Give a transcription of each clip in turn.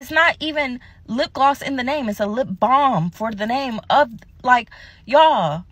It's not even lip gloss in the name. It's a lip balm for the name of like y'all.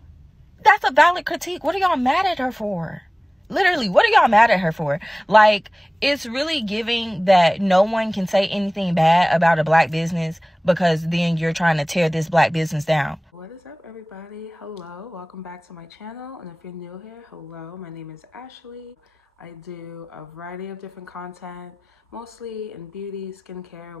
That's a valid critique. What are y'all mad at her for? Literally, what are y'all mad at her for? Like, it's really giving that no one can say anything bad about a black business because then you're trying to tear this black business down. What is up, everybody? Hello, welcome back to my channel. And if you're new here, hello, my name is Ashley. I do a variety of different content, mostly in beauty, skincare,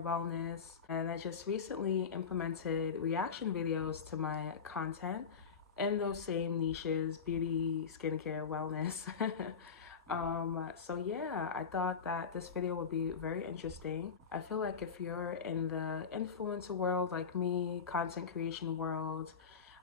wellness, and I just recently implemented reaction videos to my content in those same niches, beauty, skincare, wellness. um, so yeah, I thought that this video would be very interesting. I feel like if you're in the influencer world like me, content creation world,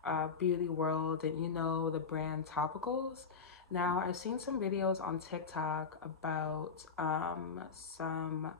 uh, beauty world, and you know the brand Topicals, now, I've seen some videos on TikTok about um, some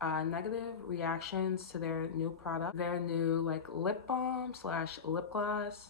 uh, negative reactions to their new product, their new like lip balm slash lip gloss.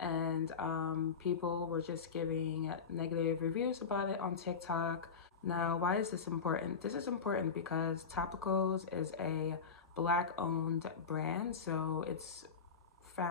And um, people were just giving negative reviews about it on TikTok. Now, why is this important? This is important because Topicals is a black owned brand. So its,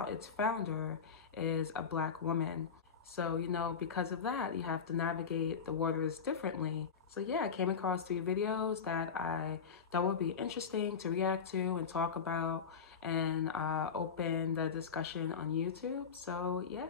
its founder is a black woman. So, you know, because of that, you have to navigate the waters differently. So yeah, I came across three videos that I thought would be interesting to react to and talk about and uh, open the discussion on YouTube. So yeah.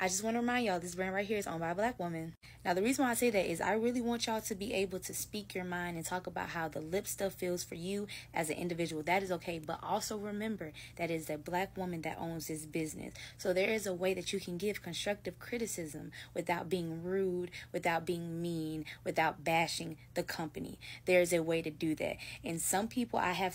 I just want to remind y'all this brand right here is owned by a black woman. Now, the reason why I say that is I really want y'all to be able to speak your mind and talk about how the lip stuff feels for you as an individual. That is okay. But also remember that is a black woman that owns this business. So there is a way that you can give constructive criticism without being rude, without being mean, without bashing the company. There's a way to do that. And some people I have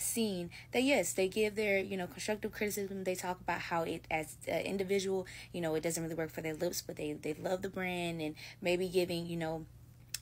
seen that, yes, they give their, you know, constructive criticism. They talk about how it, as an individual, you know, it doesn't really work for their lips, but they, they love the brand and maybe giving, you know,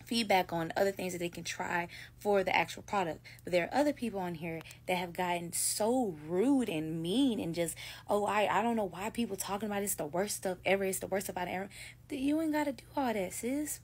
feedback on other things that they can try for the actual product. But there are other people on here that have gotten so rude and mean and just, oh, I, I don't know why people talking about it's the worst stuff ever. It's the worst about ever. You ain't got to do all that, sis.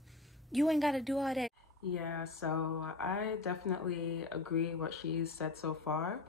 You ain't got to do all that. Yeah, so I definitely agree what she's said so far.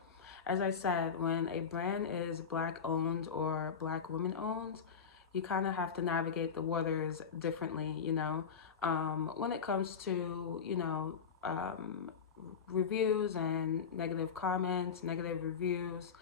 As I said, when a brand is black owned or black women owned, you kind of have to navigate the waters differently, you know. Um, when it comes to, you know, um, reviews and negative comments, negative reviews,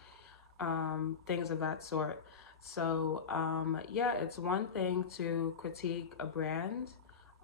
um, things of that sort. So, um, yeah, it's one thing to critique a brand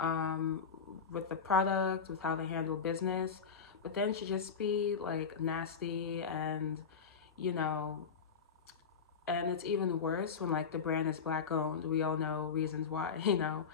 um, with the product, with how they handle business, but then to just be like nasty and, you know, and it's even worse when like the brand is black owned we all know reasons why you know?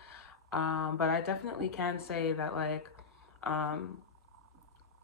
Um, but i definitely can say that like um,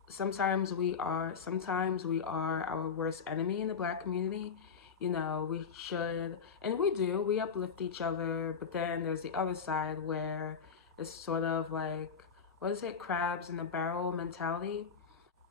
sometimes we are sometimes we are our worst enemy in the black community. You know we should and we do we uplift each other but then there's the other side where it's sort of like what is it crabs in the barrel mentality?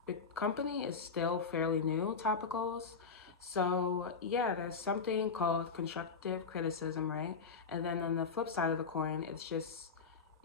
The company is still fairly new topicals so yeah, there's something called constructive criticism, right? And then on the flip side of the coin, it's just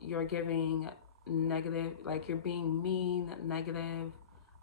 you're giving negative, like you're being mean, negative,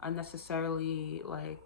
unnecessarily like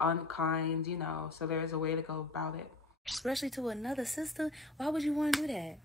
unkind, you know. So there's a way to go about it. Especially to another sister, why would you want to do that?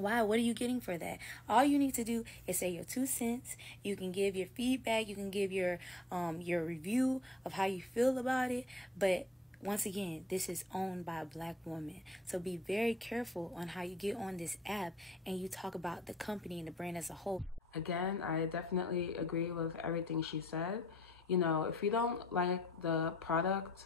Why? What are you getting for that? All you need to do is say your two cents. You can give your feedback. You can give your um your review of how you feel about it. But once again, this is owned by a black woman. So be very careful on how you get on this app and you talk about the company and the brand as a whole. Again, I definitely agree with everything she said. You know, if you don't like the product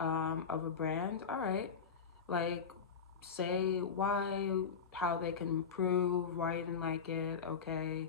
um, of a brand, all right, like say why, how they can improve, why you didn't like it, okay,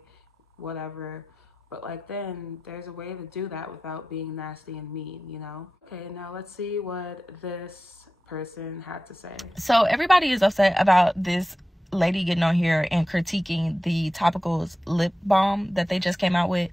whatever. But like then there's a way to do that without being nasty and mean, you know? Okay, now let's see what this person had to say. So everybody is upset about this lady getting on here and critiquing the topicals lip balm that they just came out with.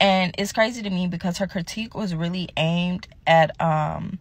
And it's crazy to me because her critique was really aimed at um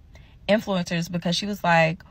influencers because she was like,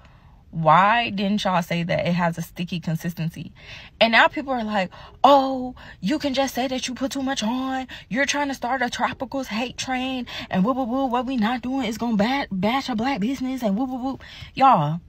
why didn't y'all say that it has a sticky consistency? And now people are like, oh, you can just say that you put too much on. You're trying to start a topicals hate train and woo woo woo. What we not doing is gonna bat, bash a black business and woo woo woo. Y'all,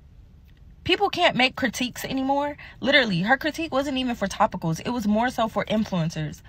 people can't make critiques anymore. Literally, her critique wasn't even for topicals. It was more so for influencers.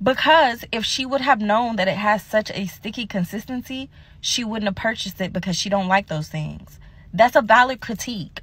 Because if she would have known that it has such a sticky consistency, she wouldn't have purchased it because she don't like those things. That's a valid critique.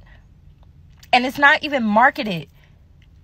And it's not even marketed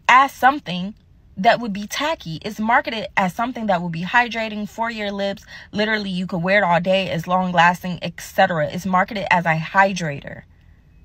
as something that would be tacky. It's marketed as something that would be hydrating for your lips. Literally, you could wear it all day, as long lasting, etc. It's marketed as a hydrator,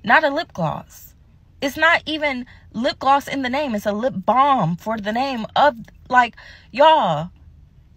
not a lip gloss. It's not even lip gloss in the name. It's a lip balm for the name of like y'all.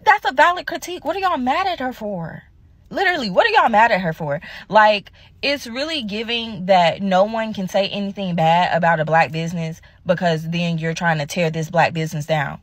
That's a valid critique. What are y'all mad at her for? Literally, what are y'all mad at her for? Like, it's really giving that no one can say anything bad about a black business because then you're trying to tear this black business down.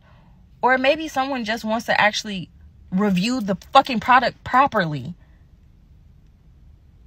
Or maybe someone just wants to actually review the fucking product properly.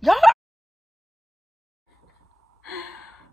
Y'all.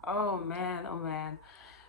Oh man, oh man.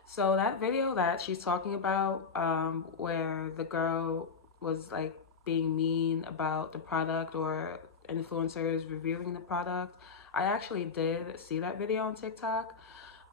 So that video that she's talking about, um, where the girl was like being mean about the product or influencers reviewing the product. I actually did see that video on TikTok.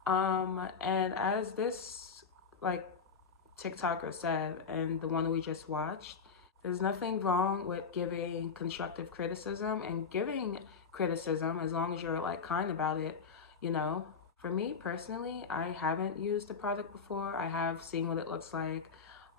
Um, and as this like TikToker said, and the one we just watched, there's nothing wrong with giving constructive criticism and giving criticism as long as you're like kind about it, you know. For me personally, I haven't used the product before. I have seen what it looks like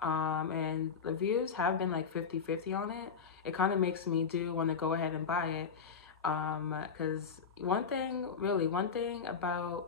um, and the views have been like 50 50 on it. It kind of makes me do want to go ahead and buy it. Um because one thing, really, one thing about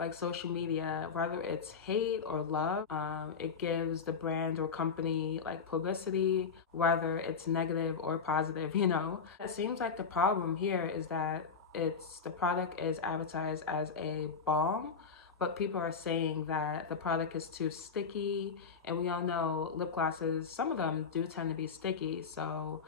like social media, whether it's hate or love, um, it gives the brand or company like publicity, whether it's negative or positive, you know. It seems like the problem here is that it's the product is advertised as a balm but people are saying that the product is too sticky and we all know lip glosses some of them do tend to be sticky so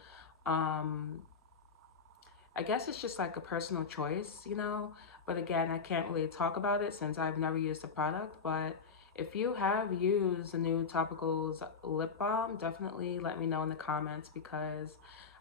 um i guess it's just like a personal choice you know? But again i can't really talk about it since i've never used the product but if you have used the new topicals lip balm definitely let me know in the comments because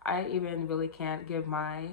i even really can't give my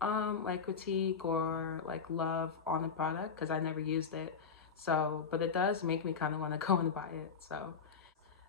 um like critique or like love on the product because i never used it so, but it does make me kind of want to go and buy it. So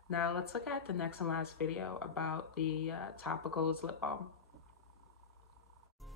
now let's look at the next and last video about the uh, Topicals lip balm.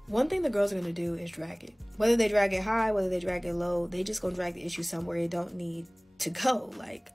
One thing the girls are gonna do is drag it. Whether they drag it high, whether they drag it low, they just gonna drag the issue somewhere it don't need to go. Like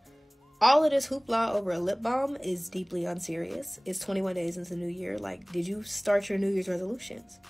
all of this hoopla over a lip balm is deeply unserious. It's 21 days into the new year. Like, did you start your New Year's resolutions?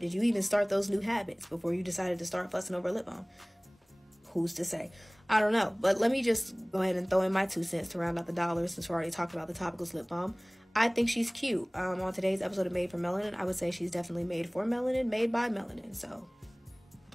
Did you even start those new habits before you decided to start fussing over a lip balm? Who's to say? I don't know. But let me just go ahead and throw in my two cents to round out the dollars since we're already talking about the topical lip balm. I think she's cute. Um, on today's episode of Made for Melanin, I would say she's definitely made for melanin, made by melanin. So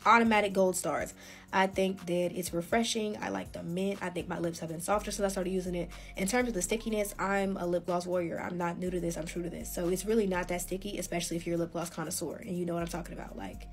automatic gold stars. I think that it's refreshing. I like the mint. I think my lips have been softer since I started using it. In terms of the stickiness, I'm a lip gloss warrior. I'm not new to this. I'm true to this. So it's really not that sticky, especially if you're a lip gloss connoisseur and you know what I'm talking about. Like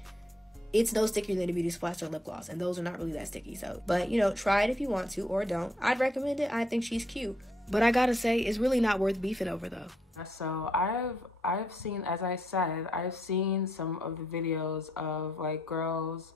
it's no stickier than a beauty splash or lip gloss, and those are not really that sticky. So, but you know, try it if you want to, or don't. I'd recommend it. I think she's cute, but I gotta say, it's really not worth beefing over though. So I've I've seen, as I said, I've seen some of the videos of like girls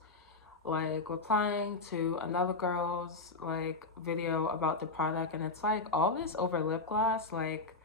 like replying to another girl's like video about the product, and it's like all this over lip gloss, like.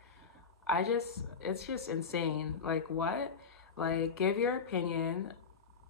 I just, it's just insane. Like, what? Like, give your opinion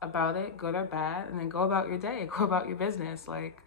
about it, good or bad, and then go about your day, go about your business. Like,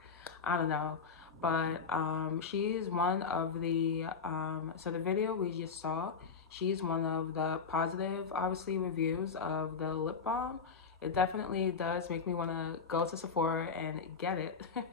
I don't know. But um, she's one of the, um, so the video we just saw, she's one of the positive, obviously, reviews of the lip balm. It definitely does make me want to go to Sephora and get it.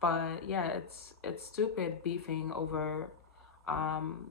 but yeah, it's it's stupid beefing over um,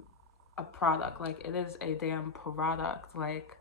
a product. Like, it is a damn product. Like,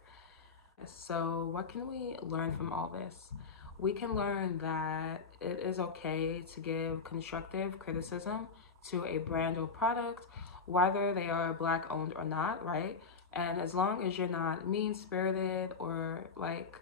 so, what can we learn from all this? We can learn that it is okay to give constructive criticism to a brand or product, whether they are black owned or not, right? And as long as you're not mean spirited or like,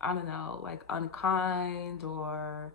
I don't know, like unkind or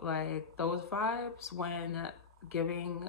like those vibes when giving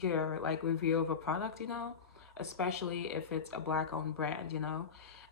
your like review of a product, you know, especially if it's a black owned brand, you know.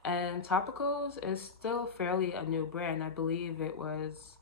And Topicals is still fairly a new brand. I believe it was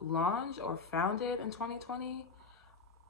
launched or founded in 2020.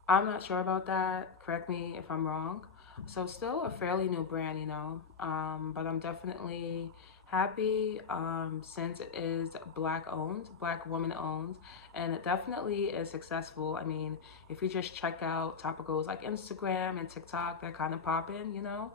I'm not sure about that. Correct me if I'm wrong. So still a fairly new brand, you know. Um, but I'm definitely happy um, since it is black owned, black woman owned, and it definitely is successful. I mean, if you just check out topicals like Instagram and TikTok, they're kind of popping, you know.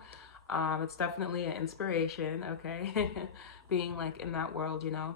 Um, it's definitely an inspiration, okay, being like in that world, you know.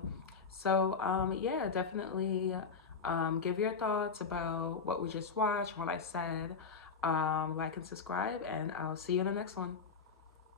So um, yeah, definitely um, give your thoughts about what we just watched, what I said. Um, like and subscribe, and I'll see you in the next one.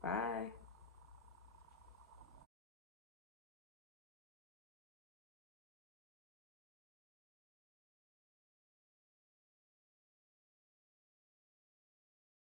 Bye.